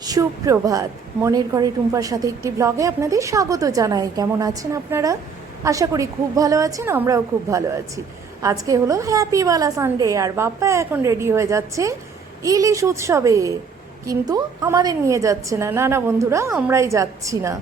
সুপ্রভাত। মনের ঘরে টুম্পার সাথে একটি ব্লগে আপনাদের স্বাগত জানাই। কেমন আছেন আপনারা? আশা করি খুব ভালো আছেন, আমরাও খুব ভালো আছি। আজকে হলো হ্যাপিওয়ালা সানডে আর বাপ্পা এখন রেডি হয়ে যাচ্ছে ইলিশ উৎসবে। কিন্তু আমাদের নিয়ে যাচ্ছে না। না না, বন্ধুরা, আমরাই যাচ্ছি না।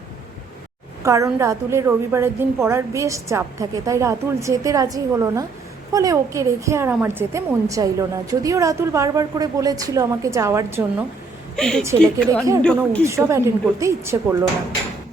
কারণ রাতুলের রবিবারের দিন পড়ার বেশ চাপ থাকে, তাই রাতুল যেতে রাজি হলো না। ফলে ওকে রেখে আর আমার যেতে মন চাইলো না। যদিও রাতুল বারবার করে বলেছিল আমাকে যাওয়ার জন্য কিন্তু ছেলেকে রেখে আর কোনো উৎসব অ্যাটেন্ড করতে ইচ্ছে করল না।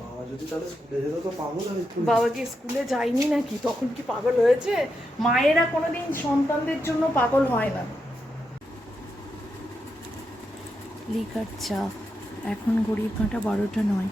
বাবা যদি তাহলে স্কুলে যেত তো পাবো তাহলে স্কুল। বাবা কি স্কুলে যায়নি নাকি? তখন কি পাগল হয়েছে? মায়েরা কোনোদিন সন্তানদের জন্য পাগল হয় না। লিকার চা। এখন ঘড়ির কাঁটা বারোটা নয়।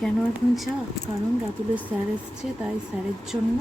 কেন এখন চা? কারণ রাতুলের স্যার এসছে তাই স্যারের জন্য।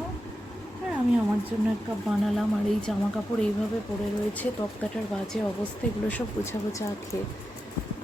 আর আমি আমার জন্য এক কাপ বানালাম আর এই জামা কাপড় এইভাবে পরে রয়েছে তক্তাটার বাজে অবস্থা এগুলো সব গোছাবো চা খেয়ে।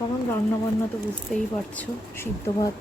কারণ রান্নাবান্না তো বুঝতেই পারছ, সিদ্ধ ভাত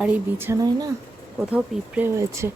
আর এই বিছানায় না কোথাও পিঁপড়ে হয়েছে।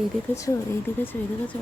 এই দেখেছ এই দেখেছ এই দেখেছ।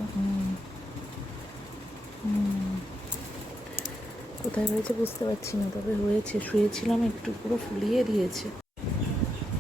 কোথায় হয়েছে বুঝতে পারছি না, তবে হয়েছে শুয়েছিলাম একটু, পুরো ফুলিয়ে দিয়েছে।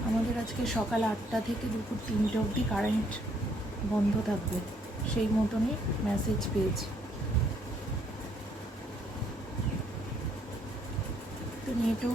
আমাদের আজকে সকাল আটটা থেকে দুপুর তিনটে অবধি কারেন্ট বন্ধ থাকবে। সেই মতনই মেসেজ পেয়েছি। নেটও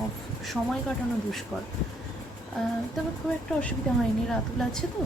অফ, সময় কাটানো দুষ্কর। তবে খুব একটা অসুবিধা হয়নি। রাতুল আছে তো?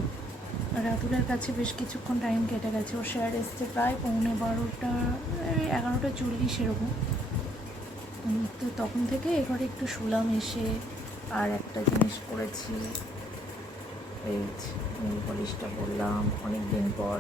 রাতুলের কাছে বেশ কিছুক্ষণ টাইম কেটে গেছে। ওর শেয়ার এসছে প্রায় পৌনে বারোটা এগারোটা চল্লিশ এরকম। তো তখন থেকে এবারে একটু শুলাম এসে আর একটা জিনিস করেছি। এই পলিশটা বললাম অনেক দিন পর।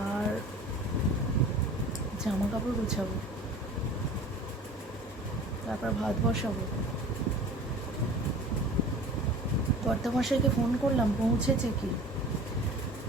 আর জামা কাপড় গোছাবো। তারপর ভাত বসাবো। কর্তামশাইকে ফোন করলাম পৌঁছেছে কি?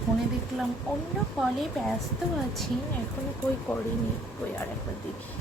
ফোনে দেখলাম অন্য কলে ব্যস্ত আছি এখনও কই করিনি কই আর একবার দেখি।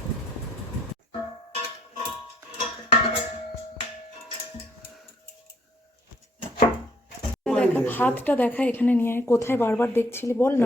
ভাতটা দেখা এখানে নিয়ে আয়। কোথায় বারবার দেখছিলি বল না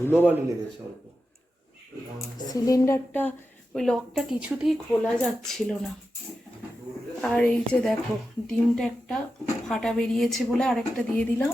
ধুলো বালি লেগেছে অল্প। সিলিন্ডারটা ওই লকটা কিছুতেই খোলা যাচ্ছিল না। আর এই যে দেখো ডিমটা একটা ফাটা বেরিয়েছে বলে আরেকটা দিয়ে দিলাম।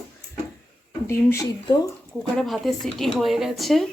ডিম সিদ্ধ কুকারে ভাতের সিটি হয়ে গেছে।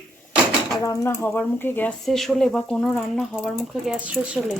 আর রান্না হওয়ার মুখে গ্যাস শেষ হলে বা কোনো রান্না হওয়ার মুখে গ্যাস শেষ হলে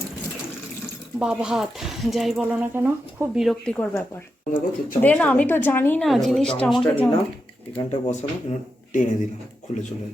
বা ভাত যাই বলো না কেন খুব বিরক্তিকর ব্যাপার। দেখো তো চামচ- দে না আমি তো জানি না জিনিসটা আমাকে জানা। এখানটা বসালাম টেনে দিলাম খুলে চলে।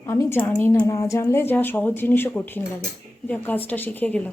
আমি জানি না না জানলে যা সহজ জিনিসও কঠিন লাগে। যা কাজটা শিখে গেলাম।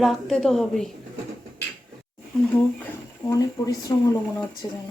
রাখতে তো হবেই। হোক অনেক পরিশ্রম হলো মনে হচ্ছে যেন।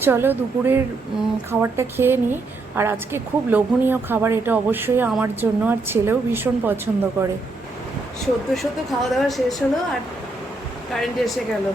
চলো দুপুরের খাবারটা খেয়ে নিই। আর আজকে খুব লোভনীয় খাবার এটা অবশ্যই আমার জন্য আর ছেলেও ভীষণ পছন্দ করে। সদ্য সদ্য খাওয়া দাওয়া শেষ হলো আর কারেন্ট এসে গেল।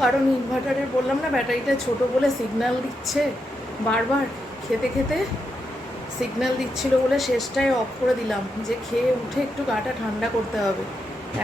কারণ ইনভার্টারের বললাম না ব্যাটারিটা ছোট বলে সিগন্যাল দিচ্ছে বারবার খেতে খেতে সিগন্যাল দিচ্ছিল বলে শেষটায় অফ করে দিলাম যে খেয়ে উঠে একটু গাটা ঠান্ডা করতে হবে।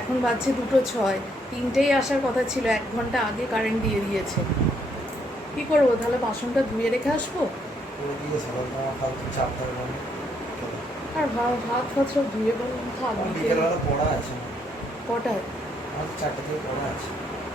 এখন বাজছে দুটো ছয় তিনটেই আসার কথা ছিল এক ঘণ্টা আগে কারেন্ট দিয়ে দিয়েছে। কি করব তাহলে বাসনটা ধুয়ে রেখে আসব। আর ভাত ভাত ফাত সব ধুয়ে থাক। কটায়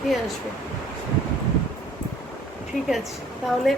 কে আসবে? ঠিক আছে, তাহলে।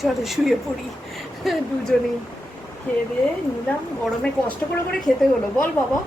চলো শুয়ে পড়ি। দুজনেই খেয়ে নিলাম। গরমে কষ্ট করে করে খেতে হলো, বল বাবা।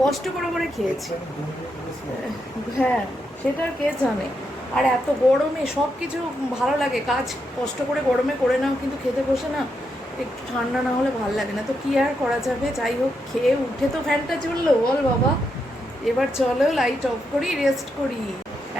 কষ্ট করে করে খেয়েছি। হ্যাঁ সেটা কে জানে। আর এত গরমে সব কিছু ভালো লাগে, কাজ কষ্ট করে গরমে করে নাও, কিন্তু খেতে বসে না, একটু ঠান্ডা না হলে ভালো লাগে না। তো কি আর করা যাবে? যাই হোক, খেয়ে উঠে তো ফ্যানটা চলল বল বাবা। এবার চলো লাইট অফ করি রেস্ট করি।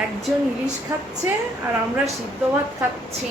একজন ইলিশ খাচ্ছে আর আমরা সিদ্ধ ভাত খাচ্ছি।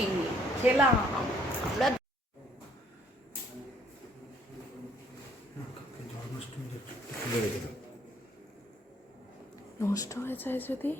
খেলাম। আমরা। নষ্ট হয়ে যায় যদি?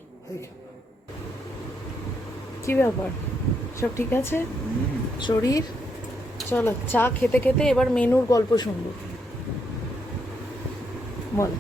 কি ব্যাপার? সব ঠিক আছে? শরীর? চলো চা খেতে খেতে এবার মেনুর গল্প শুনব। বল।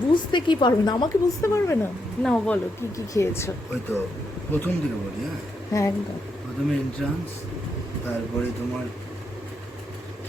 বুঝতে কি পারবে না? আমাকে বুঝতে পারবে না? না বলো কি কি খেয়েছো? ওই তো প্রথম দিকে বলি হ্যাঁ? হ্যাঁ একদম। প্রথমে এন্ট্রান্স তারপরে তোমার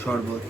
শরবত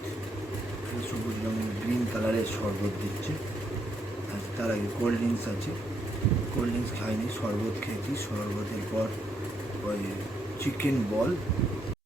সবুজ রঙের গ্রিন কালারের শরবত দিচ্ছে। আর তার আগে কোল্ড ড্রিঙ্কস আছে। কোল্ড ড্রিঙ্কস খাইনি শরবত খেয়েছি। শরবতের পর ওই চিকেন বল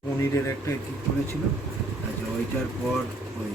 পনিরের একটা কি করেছিল? আচ্ছা ওইটার পর ওই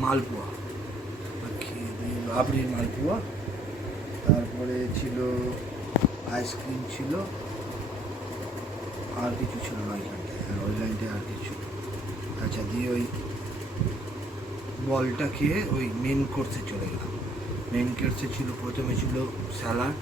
মালপোয়া? রাবড়ির মালপোয়া তারপরে ছিল আইসক্রিম ছিল। আর কিছু ছিল না ওইখানটায়। হ্যাঁ ওই লাইনটায় আর কিছু আচ্ছা দিয়ে ওই বলটা খেয়ে ওই মেন কোর্সে চলে গেলাম। মেন কোর্সে ছিল, প্রথমে ছিল স্যালাড।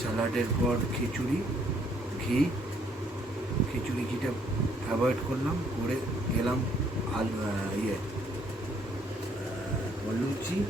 স্যালাডের পর খিচুড়ি, ঘি। খিচুড়ি, ঘিটা অ্যাভয়েড করলাম। করে গেলাম আলু ইয়ে লুচি।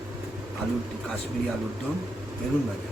আলুর কাশ্মীরি আলুর দম বেগুন ভাজা।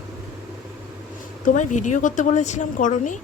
তোমায় ভিডিও করতে বলেছিলাম করনি।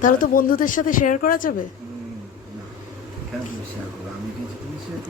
তাহলে তো বন্ধুদের সাথে শেয়ার করা যাবে।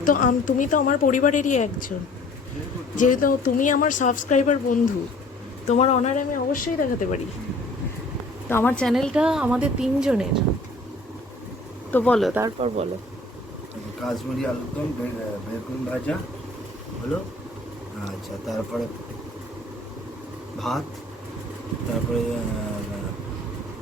তো তুমি তো আমার পরিবারেরই একজন। যেহেতু তুমি আমার সাবস্ক্রাইবার বন্ধু তোমার অনার আমি অবশ্যই দেখাতে পারি। তো আমার চ্যানেলটা আমাদের তিনজনের। তো বলো তারপর বলো। কাশ্মীরি আলুর দম বেগুন ভাজা হলো আচ্ছা তারপরে ভাত তারপরে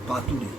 পাতুরি।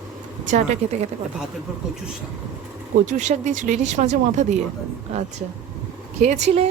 চাটা খেতে খেতে কথা ভাতের পর কচুর শাক। কচুর শাক দিয়েছিল ইলিশ মাছে মাথা দিয়ে? আচ্ছা। খেয়েছিলে?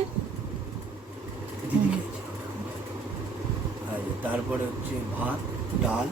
তারপরে হচ্ছে ভাত ডাল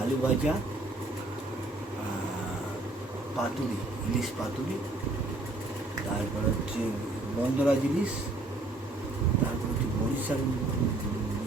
আলু ভাজা পাতুরি ইলিশ পাতুরি তারপরে হচ্ছে ইলিশ তারপর বরিশাল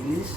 ইলিশ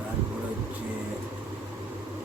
তারপর হচ্ছে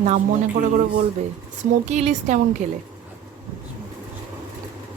নাম মনে করে করে বলবে। স্মোকি ইলিশ কেমন খেলে?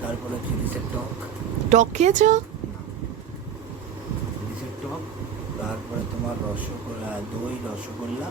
তারপর হচ্ছে ইলিশের টক টক খেয়েছো? ইলিশের টক তারপরে তোমার রসগোল্লা দই রসগোল্লা।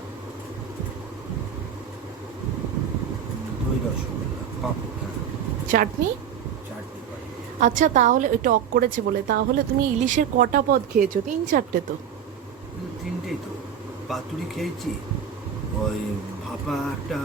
দই রসগোল্লা পাপড়। চাটনি? আচ্ছা তাহলে ওই টক করেছে বলে তাহলে তুমি ইলিশের কটা পদ খেয়েছো? তিন চারটে তো। তিনটেই তো। পাতুরি খেয়েছি ওই ভাপা একটা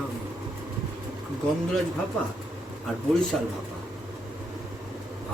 গন্ধরাজ ভাপা আর বরিশাল ভাপা।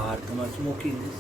আর তোমার স্মোকি ইলিশ।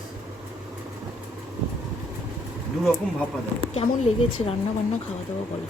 দু রকম ভাপা দেবো। কেমন লেগেছে রান্না বান্না খাওয়া দাওয়া বলো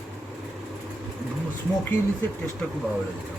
স্মোকি ইলিশের টেস্টটা খুব ভালো লেগেছে।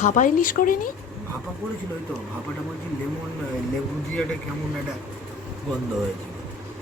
ভাপা ইলিশ করেনি? ভাপা করেছিল ওই তো ভাপাটা বলছি লেমন লেবু একটা কেমন একটা গন্ধ হয়েছিল।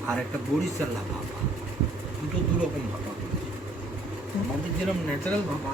আর একটা বরিশালা ভাপা দুটো দু রকম ভাপা করেছিল আমাদের যেরকম ন্যাচারাল ভাপা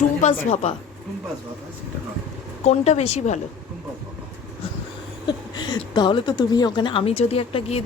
টুম্পাস ভাপা। টুম্পাস ভাপা সেটা নয়। কোনটা বেশি ভালো? টুম্পাস ভাপা। তাহলে তো তুমি ওখানে আমি যদি একটা গিয়ে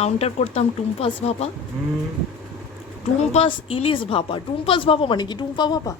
কাউন্টার করতাম টুম্পাস ভাপা। হুম। টুম্পাস ইলিশ ভাপা টুম্পাস ভাপা মানে কি? টুম্পা ভাপা?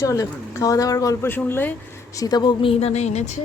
চলো খাওয়া দাওয়ার গল্প শুনলে সীতাভোগ মিহিদানে এনেছে।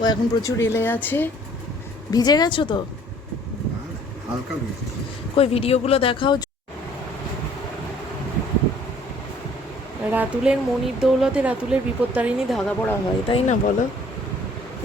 ও এখন প্রচুর এলে আছে। ভিজে গেছো তো? হালকা কই ভিডিওগুলো দেখাও। রাতুলের মনির দৌলতে রাতুলের বিপত্তারিণী ধাগা পড়া হয় তাই না বলো?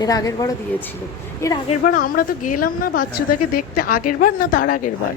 এর আগের বারও দিয়েছিল। এর আগের বার আমরা তো গেলাম না বাচ্চুদাকে দেখতে। আগের বার না তার আগের বার?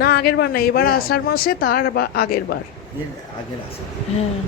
না আগের বার না এবার আষাঢ় মাসে তার আগের বার। এর আগের আসা হ্যাঁ।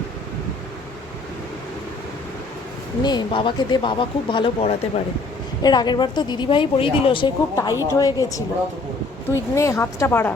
নে বাবাকে দে বাবা খুব ভালো পড়াতে পারে। এর আগের বার তো দিদিভাই পড়িয়ে দিল সে খুব টাইট হয়ে গেছিল। তুই নে হাতটা বাড়া।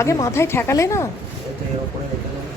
আগে মাথায় ঠেকালে না এটা এর উপরে রেখে দেবো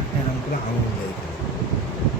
একটা এরকম করে আঙুল দেয়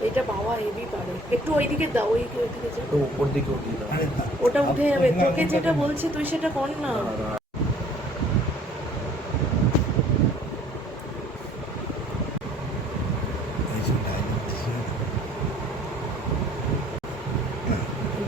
এটা বাবা হেভি পারে একটু ওইদিকে দাও ওই ওইদিকে যা তো উপর দিকে উঠিয়ে দাও। ওটা উঠে যাবে। তোকে যেটা বলছে তুই সেটা কর না। এইসব dialogue দিছে।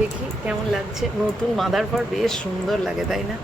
দেখি কেমন লাগছে। নতুন মাদার পর বেশ সুন্দর লাগে তাই না?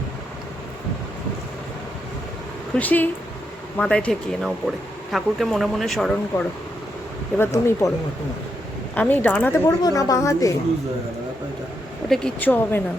খুশি? মাথায় ঠেকিয়ে নাও পড়ে ঠাকুরকে মনে মনে স্মরণ করো। এবার তুমি পড়ো। আমি ডানাতে পড়ব না বাঁ হাতে ওটা কিচ্ছু হবে না।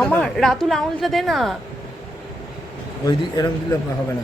আমার রাতুল আঙুলটা দে না। ওই দিক এরকম দিলে হবে না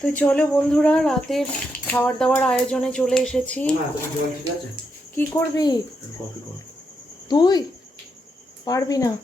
তো চলো বন্ধুরা রাতের খাবার দাবার আয়োজনে চলে এসেছি। কি করবি? তুই? পারবি না।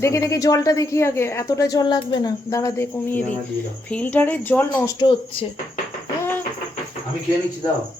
দেখে দেখে জলটা দেখি আগে। এতটা জল লাগবে না। দাঁড়া দে কমিয়ে দিই। ফিল্টারের জল নষ্ট হচ্ছে। হ্যাঁ। আমি খেয়ে নিচ্ছি দাও।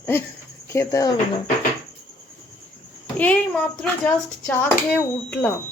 খেতে হবে না। এই মাত্র জাস্ট চা খেয়ে উঠলাম।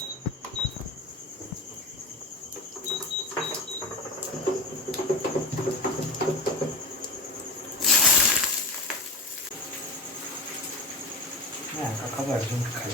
হ্যাঁ একা খাব একজন খাই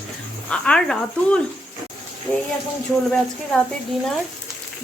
আ- আর রাতুল? এই এখন চলবে আজকে রাতে ডিনার।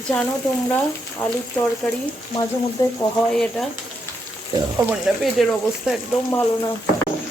জানো তোমরা আলুর তরকারি মাঝে মধ্যে হয় এটা। আমার না পেটের অবস্থা একদম ভালো না।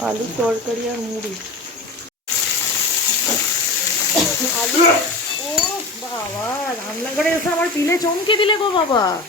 আলুর তরকারি আর মুড়ি। আলু? ও বাবা রান্নাঘরে এসে আমার পিলে চমকে দিলে গো বাবা।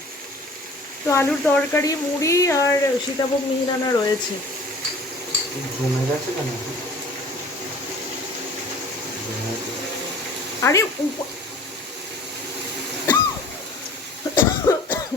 তো আলুর তরকারি মুড়ি আর সীতাভোগ মিহিদানা রয়েছে। জমে গেছে কেন? আরে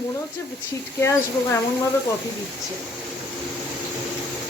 মনে হচ্ছে ছিটকে আসব এমন ভাবে কফি দিচ্ছে।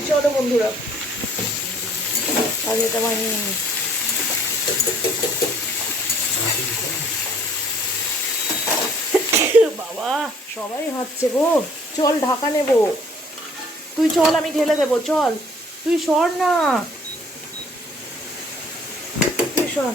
চলো বন্ধুরা। আগে এটা বানিয়ে নিই। বাবা সবাই হাঁটছে গো। চল ঢাকা নেব। তুই চল আমি ঢেলে দেবো চল। তুই সর না। তুই সর।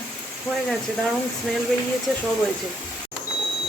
হয়ে গেছে দারুণ স্মেল বেরিয়েছে সব হয়েছে।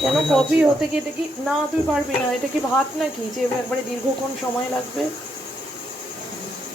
কেন কফি হতে গিয়ে দেখি না তুই পারবি না এটা কি ভাত নাকি? যে একবারে দীর্ঘক্ষণ সময় লাগবে।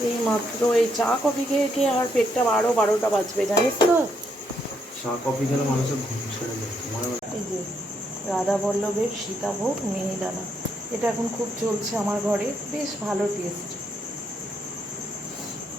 এই মাত্র এই চা কফি খেয়ে খেয়ে আর পেটটা বারো বারোটা বাজবে জানিস তো? চা কফি খেলে মানুষের ঘুম ছেড়ে যায় এই যে রাধা বল্লভের সীতাভোগ মিহিদানা এটা এখন খুব চলছে আমার ঘরে বেশ ভালো টেস্ট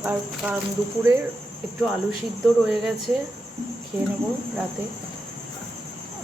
আর কাম দুপুরের একটু আলু সিদ্ধ রয়ে গেছে। খেয়ে নেব রাতে।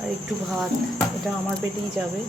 আর একটু ভাত, এটা আমার পেটেই যাবে।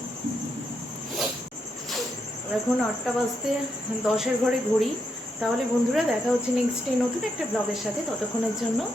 এখন আটটা বাজতে দশের ঘরে ঘড়ি। তাহলে বন্ধুরা, দেখা হচ্ছে নেক্সট ডে নতুন একটা ব্লগের সাথে। ততক্ষণের জন্য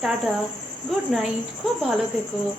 টাটা গুড নাইট খুব ভালো থেকো।